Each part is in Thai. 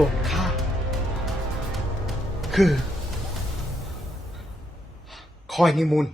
ส่วนข้าคือ คอยนิมุน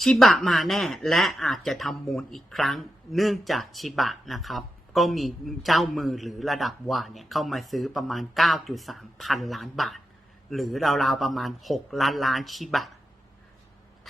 ชิบะมาแน่และอาจจะทำมูลอีกครั้ง เนื่องจากชิบะนะครับ ก็มีเจ้ามือหรือระดับวาเนี่ยเข้ามาซื้อประมาณ 9.3 พันล้านบาท หรือราวๆประมาณ 6 ล้านล้านชิบะ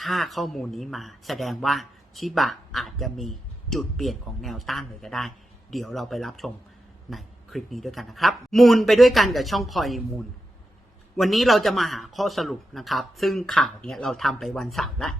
ถ้าข้อมูลนี้มาแสดงว่าชิบะอาจจะมี จุดเปลี่ยนของแนวต้านเลยก็ได้ เดี๋ยวเราไปรับชมในคลิปนี้ด้วยกันนะครับ มูลไปด้วยกันกับช่องคอยมูล วันนี้เราจะมาหาข้อสรุปนะครับ ซึ่งข่าวเนี้ยเราทำไปวันเสาร์แล้ว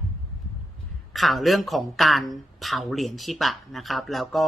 ข่าวเรื่องของการเผาเหรียญชิบะนะครับ แล้วก็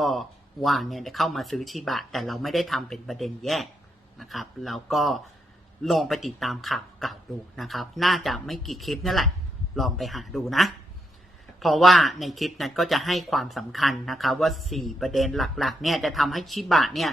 วานเนี่ยเข้ามาซื้อชิบะ แต่เราไม่ได้ทำเป็นประเด็นแยกนะครับ แล้วก็ลองไปติดตามข่าวเก่าดูนะครับ น่าจะไม่กี่คลิปนั่นแหละ ลองไปหาดูนะ เพราะว่าในคลิปนั้นก็จะให้ความสำคัญนะครับว่า 4 ประเด็นหลักๆเนี่ยจะทำให้ชิบะเนี่ย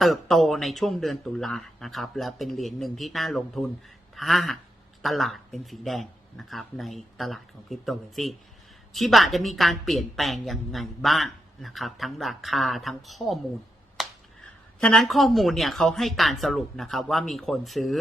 เติบโตในช่วงเดือนตุลานะครับ และเป็นเหรียญหนึ่งที่น่าลงทุน ถ้าตลาดเป็นสีแดงนะครับในตลาดของคริปโตเคอเรนซีชิบะจะมีการเปลี่ยนแปลงยังไงบ้างนะครับ ทั้งราคาทั้งข้อมูล ฉะนั้นข้อมูลเนี่ยเขาให้การสรุปนะครับว่ามีคนซื้อ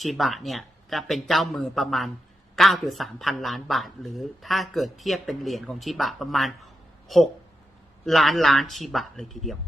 ชิบะเนี่ยจะเป็นเจ้ามือประมาณ 9.3 พันล้านบาท หรือถ้าเกิดเทียบเป็นเหรียญของชิบะประมาณ 6 ล้านล้านชิบะเลยทีเดียว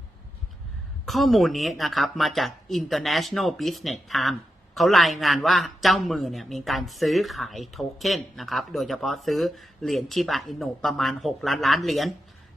ข้อมูลนี้นะครับมาจาก International Business Times เขารายงานว่าเจ้ามือเนี่ยมีการซื้อขายโทเค็นนะครับ โดยเฉพาะซื้อเหรียญชิบะอินโนประมาณ 6 ล้านล้านเหรียญ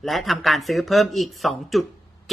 และทำการซื้อเพิ่มอีก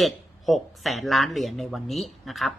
2.76 แสนล้านเหรียญในวันนี้นะครับ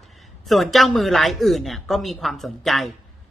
ส่วนเจ้ามือรายอื่นเนี่ยก็มีความสนใจ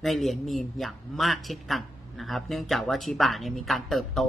ในเหรียญมีมอย่างมากเช่นกัน นะครับ เนื่องจากว่าชิบะเนี่ยมีการเติบโต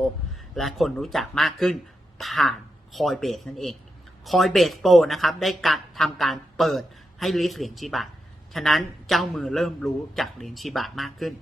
และคนรู้จักมากขึ้นผ่านคอยเบสนั่นเองคอยเบสโปนะครับ ได้การทำการเปิดให้ลิสเหรียญชิบะ ฉะนั้นเจ้ามือเริ่มรู้จากเหรียญชิบะมากขึ้น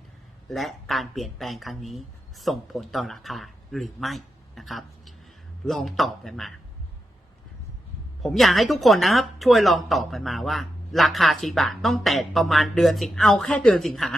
และการเปลี่ยนแปลงครั้งนี้ส่งผลต่อราคาหรือไม่นะครับ ลองตอบกันมา ผมอยากให้ทุกคนนะครับ ช่วยลองตอบกันมาว่า ราคาชิบะต้องแต่ประมาณเดือนสิงเอาแค่เดือนสิงหา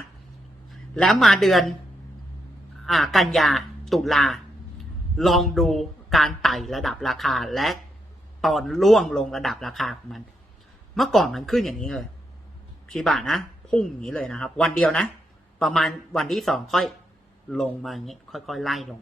แล้วมาเดือน กันยาตุลา ลองดูการไต่ระดับราคาและตอนล่วงลงระดับราคาของมัน เมื่อก่อนมันขึ้นอย่างนี้เลยชิบะนะพุ่งอย่างนี้เลยนะครับ วันเดียวนะ ประมาณวันที่สองค่อยลงมาอย่างนี้ค่อยๆไล่ลง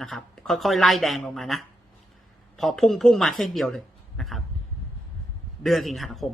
นะครับ ค่อยๆไล่แดงลงมานะ พอพุ่งพุ่งมาเส้นเดียวเลยนะครับ เดือนสิงหาคม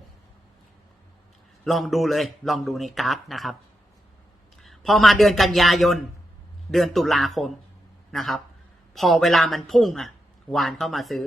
ลองดูเลย ลองดูในกราฟนะครับ พอมาเดือนกันยายน เดือนตุลาคมนะครับ พอเวลามันพุ่งอะ วานเข้ามาซื้อ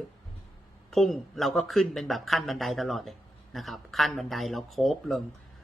พุ่งเราก็ขึ้นเป็นแบบขั้นบันไดตลอดเลยนะครับ ขั้นบันไดเราโคบลง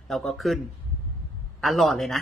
เราก็ขึ้นตลอดเลยนะ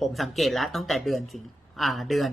ผมสังเกตแล้วตั้งแต่เดือนสิงอ่าเดือน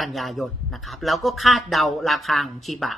กันยายนนะครับ แล้วก็คาดเดาราคาของชิบะ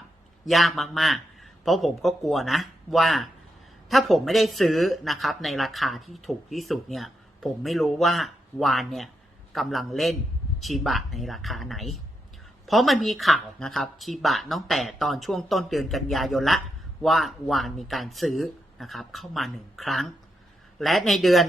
ยากมากๆ เพราะผมก็กลัวนะ ว่าถ้าผมไม่ได้ซื้อนะครับ ในราคาที่ถูกที่สุดเนี่ย ผมไม่รู้ว่าวานเนี่ยกำลังเล่น ชิบะในราคาไหน เพราะมันมีข่าวนะครับชิบะตั้งแต่ตอนช่วงต้นเดือนกันยายนละว่าวานมีการซื้อนะครับเข้ามาหนึ่งครั้ง และในเดือน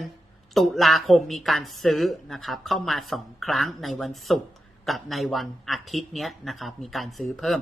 ตุลาคมมีการซื้อนะครับเข้ามาสองครั้งในวันศุกร์กับในวันอาทิตย์เนี้ยนะครับมีการซื้อเพิ่ม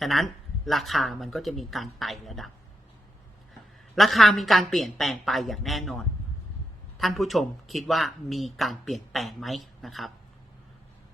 ฉะนั้นราคามันก็จะมีการไต่ระดับ ราคามีการเปลี่ยนแปลงไปอย่างแน่นอน ท่านผู้ชมคิดว่ามีการเปลี่ยนแปลงไหมนะครับ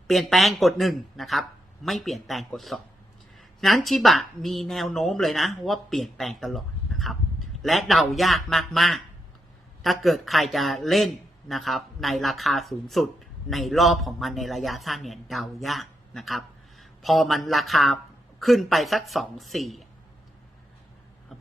เปลี่ยนแปลงกดหนึ่งนะครับ ไม่เปลี่ยนแปลงกดสองนั้นชิบะมีแนวโน้มเลยนะว่าเปลี่ยนแปลงตลอดนะครับ และเดายากมากๆ ถ้าเกิดใครจะเล่นนะครับ ในราคาสูงสุดในรอบของมันในระยะสั้นเนี่ยเดายากนะครับ พอมันราคาขึ้นไปสักสองสี่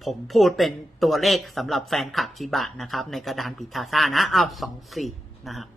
ผมพูดเป็นตัวเลขสำหรับแฟนคลับชิบะนะครับ ในกระดานปิทาซ่านะเอาสองสี่นะครับ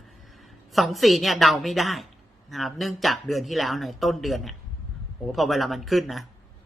สองสี่เนี่ยเดาไม่ได้ นะครับ เนื่องจากเดือนที่แล้วในต้นเดือนเนี่ยโอ้พอเวลามันขึ้นนะ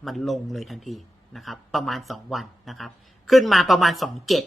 มันลงเลยทันทีนะครับ ประมาณสองวันนะครับ ขึ้นมาประมาณสองเจ็ด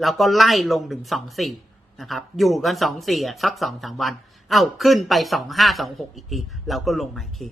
แล้วก็ไล่ลงถึงสองสี่นะครับ อยู่กันสองสี่อะสักสองสามวัน เอ้าขึ้นไปสองห้าสองหกอีกที เราก็ลงมาอีกที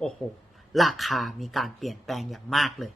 โอ้โห ราคามีการเปลี่ยนแปลงอย่างมากเลย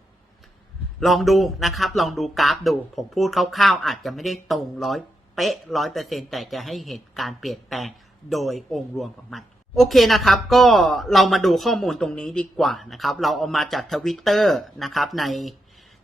ลองดูนะครับ ลองดูกราฟดู ผมพูดคร่าวๆ อาจจะไม่ได้ตรงร้อยเป๊ะร้อยเปอร์เซ็นแต่จะให้เห็นการเปลี่ยนแปลงโดยองค์รวมของมัน โอเคนะครับ ก็เรามาดูข้อมูลตรงนี้ดีกว่านะครับ เราเอามาจากทวิตเตอร์นะครับใน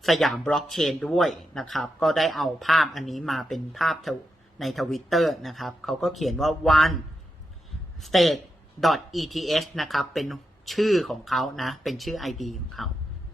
สยามบล็อกเชนด้วยนะครับ ก็ได้เอาภาพอันนี้มาเป็นภาพในทวิตเตอร์นะครับ เขาก็เขียนว่า one state eth นะครับ เป็นชื่อของเขานะ เป็นชื่อ ID ของเขา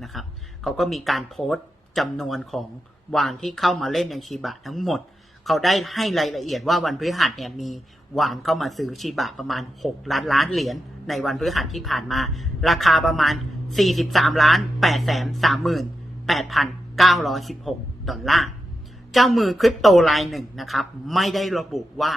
นะครับ เขาก็มีการโพสต์จำนวนของวานที่เข้ามาเล่นในชิบะทั้งหมด เขาได้ให้รายละเอียดว่าวันพฤหัสเนี่ยมีวานเข้ามาซื้อชิบะประมาณ 6 ล้านล้านเหรียญในวันพฤหัสที่ผ่านมา ราคาประมาณ 43ล้าน8แสน38,916 ดอลลาร์ เจ้ามือคริปโตรายหนึ่งนะครับ ไม่ได้ระบุว่า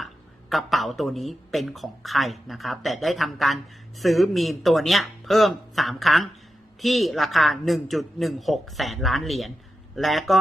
กระเป๋าตัวนี้เป็นของใครนะครับ แต่ได้ทำการซื้อมีมตัวเนี้ยเพิ่ม 3 ครั้งที่ราคา 1.16 แสนล้านเหรียญ และก็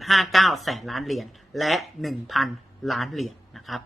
1.59 แสนล้านเหรียญ และ 1,000 ล้านเหรียญนะครับ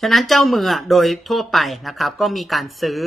ฉะนั้นเจ้ามือโดยทั่วไปนะครับ ก็มีการซื้อ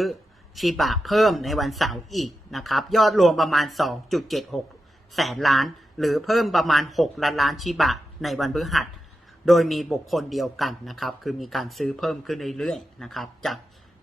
ชิบะเพิ่มในวันเสาร์อีกนะครับ ยอดรวมประมาณ 2.76 แสนล้าน หรือเพิ่มประมาณ 6 ล้านล้านชิบะในวันพฤหัส โดยมีบุคคลเดียวกันนะครับ คือมีการซื้อเพิ่มขึ้นเรื่อยๆนะครับ จาก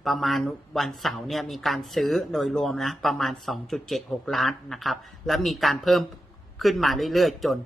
ประมาณวันเสาร์เนี่ยมีการซื้อโดยรวมนะประมาณ 2.76 ล้านนะครับ และมีการเพิ่มขึ้นมาเรื่อยๆ จน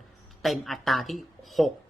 เต็มอัตราที่ 6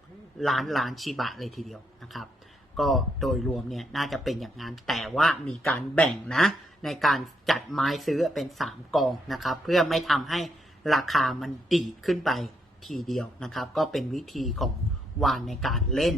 ล้านล้านชิบะเลยทีเดียวนะครับ ก็โดยรวมเนี่ยน่าจะเป็นอย่างนั้น แต่ว่ามีการแบ่งนะ ในการจัดไม้ซื้อเป็น 3 กองนะครับ เพื่อไม่ทำให้ราคามันดีดขึ้นไปทีเดียวนะครับ ก็เป็นวิธีของวานในการเล่น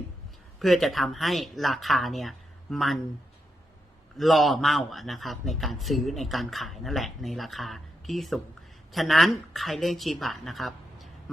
เพื่อจะทำให้ราคาเนี่ยมันรอเมาอะนะครับ ในการซื้อในการขายนั่นแหละในราคาที่สูง ฉะนั้นใครเล่นชิบะนะครับ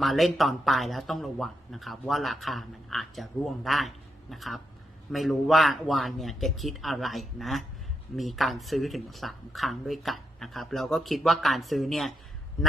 มาเล่นตอนปลายแล้วต้องระวังนะครับว่าราคามันอาจจะร่วงได้นะครับ ไม่รู้ว่าวานเนี่ยจะคิดอะไรนะ มีการซื้อถึง 3 ครั้งด้วยกันนะครับเราก็คิดว่าการซื้อเนี่ย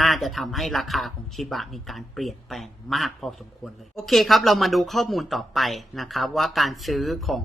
น่าจะทำให้ราคาของชิบะมีการเปลี่ยนแปลงมากพอสมควรเลย โอเคครับ เรามาดูข้อมูลต่อไปนะครับ ว่าการซื้อของ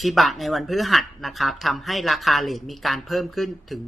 ชิบะในวันพฤหัสนะครับทำให้ราคาเหรียญมีการเพิ่มขึ้นถึง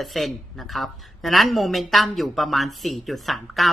7%นะครับดังนั้นโมเมนตัมอยู่ประมาณ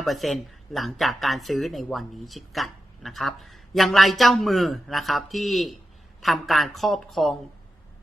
4.39%หลังจากการซื้อในวันนี้เช่นกันนะครับ อย่างไรเจ้ามือนะครับที่ทำการครอบครอง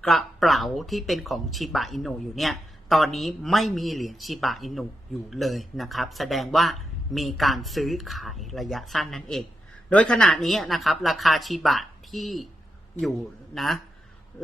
กระเป๋าที่เป็นของชิบะอินุอยู่เนี่ย ตอนนี้ไม่มีเหรียญชิบะอินุอยู่เลยนะครับ แสดงว่ามีการซื้อขายระยะสั้นนั่นเอง โดยขณะนี้นะครับ ราคาชิบะที่ อยู่นะ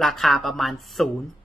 ราคาประมาณ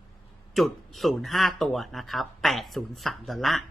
0.05 ตัวนะครับ803 ดอลลาร์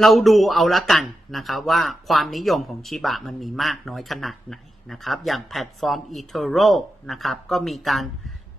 เราดูเอาละกันนะครับว่าความนิยมของชิบะมันมีมากน้อยขนาดไหนนะครับ อย่างแพลตฟอร์ม eToro นะครับ ก็มีการ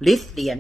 ลิสต์เหรียญ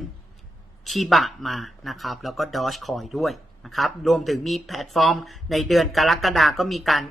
ชิบะมานะครับ แล้วก็ Dogecoin ด้วยนะครับ รวมถึงมีแพลตฟอร์มในเดือนกรกฎาก็มีการ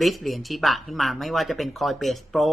ลิสต์เหรียญชิบะขึ้นมา ไม่ว่าจะเป็น Coinbase Pro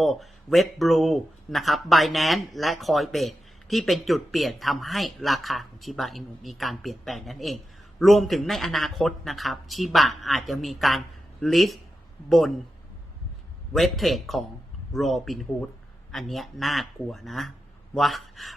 WebBlue นะครับ Binance และ Coinbase ที่เป็นจุดเปลี่ยนทำให้ราคาของชิบะอินุมีการเปลี่ยนแปลงนั่นเอง รวมถึงในอนาคตนะครับชิบะอาจจะมีการลิสต์บนเว็บเทรดของ Robinhood อันเนี้ยน่ากลัวนะ ว่า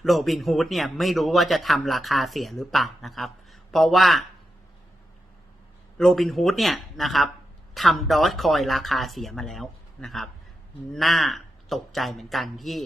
Robinhood เนี่ยไม่รู้ว่าจะทำราคาเสียหรือเปล่านะครับ เพราะว่า Robinhood เนี่ยนะครับทำดอ g คอยราคาเสียมาแล้วนะครับน่า ตกใจเหมือนกันที่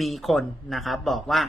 มีคนนะครับ บอกว่า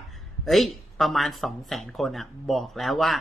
เอ้ย ประมาณสองแสนคนอะ่ะบอกแล้วว่า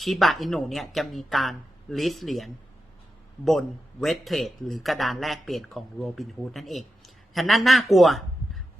ชิบะอินุเนี่ยจะมีการลิสเหรียญบนเว็บเทรดหรือกระดานแลกเปลี่ยนของ Robinhood นั่นเองฉะนั้นน่ากลัว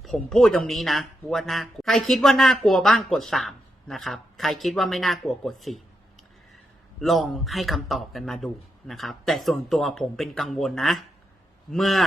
ผมพูดตรงนี้นะว่าน่ากลัว ใครคิดว่าน่ากลัวบ้างกดสามนะครับ ใครคิดว่าไม่น่ากลัวกดสี่ลองให้คำตอบกันมาดูนะครับ แต่ส่วนตัวผมเป็นกังวลนะ เมื่อ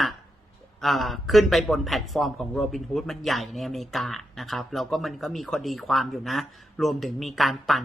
ขึ้นไปบนแพลตฟอร์มของ Robinhood มันใหญ่ในอเมริกานะครับแล้วก็มันก็มีคดีความอยู่นะ รวมถึงมีการปั่น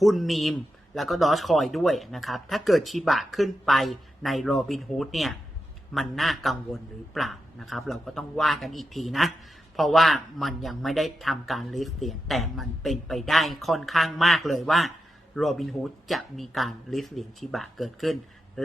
หุ้นมีม แล้วก็ดอชคอยด้วยนะครับ ถ้าเกิดชิบะขึ้นไปใน Robinhood เนี่ยมันน่ากังวลหรือเปล่านะครับ เราก็ต้องว่ากันอีกทีนะ เพราะว่ามันยังไม่ได้ทำการลิสต์เสียง แต่มันเป็นไปได้ค่อนข้างมากเลยว่า Robinhood จะมีการลิสต์เหรียญชิบะเกิดขึ้น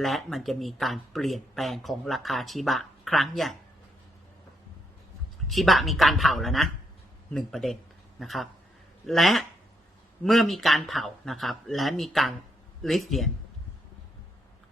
และมันจะมีการเปลี่ยนแปลงของราคาชิบะ ครั้งใหญ่ ชิบะมีการเผาแล้วนะหนึ่งประเด็นนะครับ และเมื่อมีการเผานะครับ และมีการลิสเหรียญ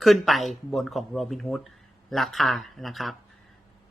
ขึ้นไปบนของ Robinhood ราคานะครับ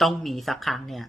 ต้องมีสักครั้งเนี่ย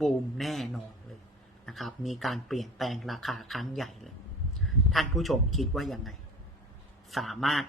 บูมแน่นอนเลยนะครับ มีการเปลี่ยนแปลงราคาครั้งใหญ่เลย ท่านผู้ชมคิดว่ายังไง สามารถ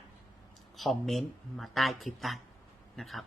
คอมเมนต์มาใต้คลิปได้นะครับ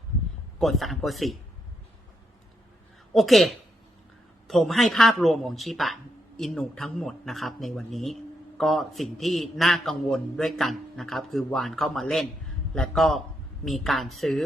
กดสามกดสี่ โอเค ผมให้ภาพรวมของชิบะอินุทั้งหมดนะครับ ในวันนี้ก็สิ่งที่น่ากังวลด้วยกันนะครับ คือวานเข้ามาเล่น และก็มีการซื้อ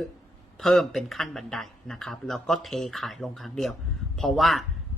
เพิ่มเป็นขั้นบันไดนะครับ แล้วก็เทขายลงครั้งเดียว เพราะว่า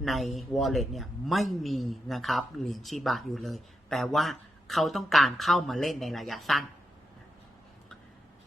ใน wallet เนี่ยไม่มีนะครับเหรียญชิบะอยู่เลย แปลว่าเขาต้องการเข้ามาเล่นในระยะสั้น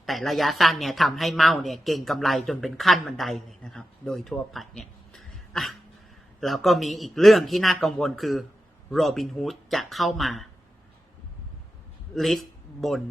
แต่ระยะสั้นเนี่ยทำให้เมาเนี่ยเก่งกำไรจนเป็นขั้นบันไดเลยนะครับ โดยทั่วไปเนี่ย อะแล้วก็มีอีกเรื่องที่น่ากังวลคือโรบินฮูดจะเข้ามา ลิสต์บน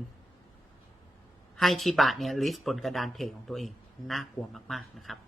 ให้ชิบะเนี่ยลิสต์บนกระดานเทรดของตัวเอง น่ากลัวมากๆนะครับ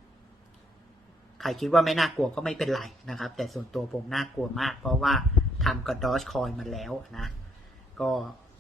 ใครคิดว่าไม่น่ากลัวก็ไม่เป็นไรนะครับ แต่ส่วนตัวผมน่ากลัวมาก เพราะว่าทำกับดอชคอยมาแล้วนะ ก็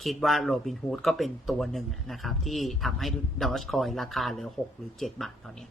คิดว่าโรบินฮูดก็เป็นตัวหนึ่งนะครับ ที่ทำให้ดอชคอยราคาเหลือหกหรือเจ็ดบาทตอนนี้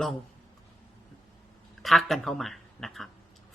ลอง ทักกันเข้ามานะครับ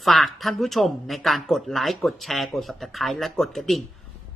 ฝากท่านผู้ชมในการกดไลค์กดแชร์กด subscribe และกดกระดิ่ง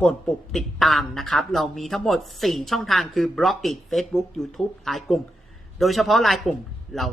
กดปุ่มติดตามนะครับ เรามีทั้งหมด 4 ช่องทางคือบล็อก d ิ Facebook YouTube ไลน์กลุ่ม โดยเฉพาะไลน์กลุ่มเรา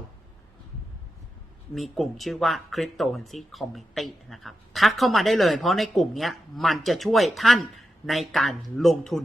มีกลุ่มชื่อว่า Cryptocurrency Community นะครับ ทักเข้ามาได้เลย เพราะในกลุ่มนี้มันจะช่วยท่านในการลงทุน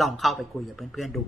ลองเข้าไปคุยกับเพื่อนๆดู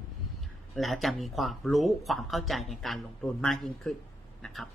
แล้วจะมีความรู้ความเข้าใจในการลงทุนมากยิ่งขึ้นนะครับ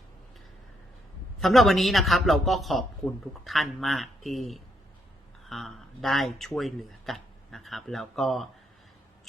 สำหรับวันนี้นะครับ เราก็ขอบคุณทุกท่านมากที่ได้ช่วยเหลือกันนะครับ แล้วก็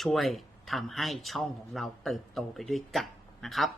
ช่วยทำให้ช่องของเราเติบโตไปด้วยกันนะครับ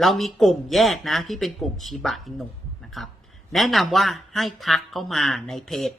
เรามีกลุ่มแยกนะที่เป็นกลุ่มชิบะอินุนะครับ แนะนำว่าให้ทักเข้ามาในเพจ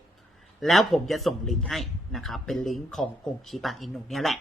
แล้วผมจะส่งลิงก์ให้นะครับ เป็นลิงก์ของกลุ่มชิบะอินุเนี่ยแหละ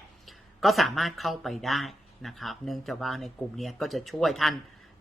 ก็สามารถเข้าไปได้นะครับ เนื่องจากว่าในกลุ่มนี้ก็จะช่วยท่าน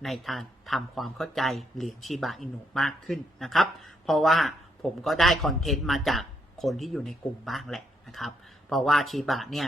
ในการทำความเข้าใจเหรียญชิบะอินุมากขึ้นนะครับ เพราะว่าผมก็ได้คอนเทนต์มาจากคนที่อยู่ในกลุ่มบ้างแหละนะครับ เพราะว่าชิบะเนี่ย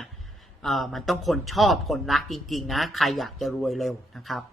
มันต้องคนชอบคนรักจริงๆนะ ใครอยากจะรวยเร็วนะครับ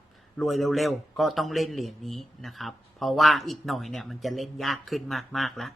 รวยเร็วๆ ก็ต้องเล่นเหรียญนี้นะครับ เพราะว่าอีกหน่อยเนี่ยมันจะเล่นยากขึ้นมากๆแล้ว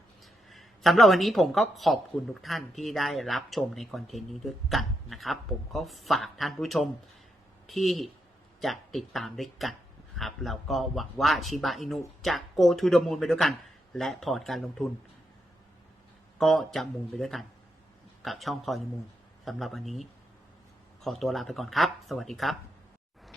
สำหรับวันนี้ผมก็ขอบคุณทุกท่านที่ได้รับชมในคอนเทนต์นี้ด้วยกันนะครับ ผมก็ฝากท่านผู้ชมที่จะติดตามด้วยกัน ครับเราก็หวังว่าชิบะอินุจะ go to the moon ไปด้วยกัน และพอร์ตการลงทุน ก็จะมูนไปด้วยกัน กับช่องคอยมูนสำหรับวันนี้ ขอตัวลาไปก่อนครับ สวัสดีครับ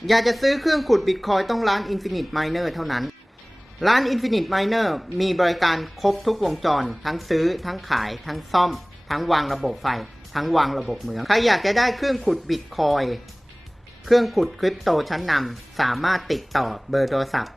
อยากจะซื้อเครื่องขุดบิตคอยต้องร้าน Infinite Miner เท่านั้น ร้าน Infinite Miner มีบริการครบทุกวงจร ทั้งซื้อ ทั้งขาย ทั้งซ่อม ทั้งวางระบบไฟ ทั้งวางระบบเหมือง ใครอยากจะได้เครื่องขุดบิตคอย เครื่องขุดคริปโตชั้นนำสามารถติดต่อเบอร์โทรศัพท์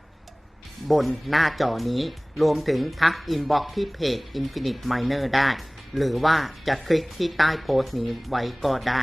บนหน้าจอนี้ รวมถึงทักอินบ็อกที่เพจ Infinite Miner ได้ หรือว่าจะคลิกที่ใต้โพสต์นี้ไว้ก็ได้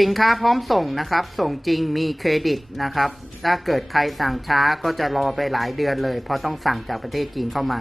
สินค้าพร้อมส่งนะครับ ส่งจริงมีเครดิตนะครับ ถ้าเกิดใครสั่งช้าก็จะรอไปหลายเดือนเลย เพราะต้องสั่งจากประเทศจีนเข้ามา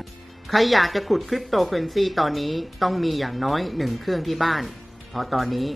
ใครอยากจะขุดคริปโตเคอเรนซีตอนนี้ต้องมีอย่างน้อยหนึ่งเครื่องที่บ้าน เพราะตอนนี้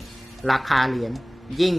ราคาเหรียญยิ่ง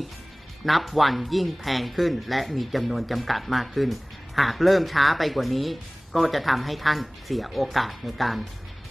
นับวันยิ่งแพงขึ้น และมีจำนวนจำกัดมากขึ้น หากเริ่มช้าไปกว่านี้ ก็จะทำให้ท่านเสียโอกาสในการ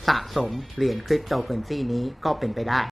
สะสมเหรียญคริปโตเคอเรนซีนี้ก็เป็นไปได้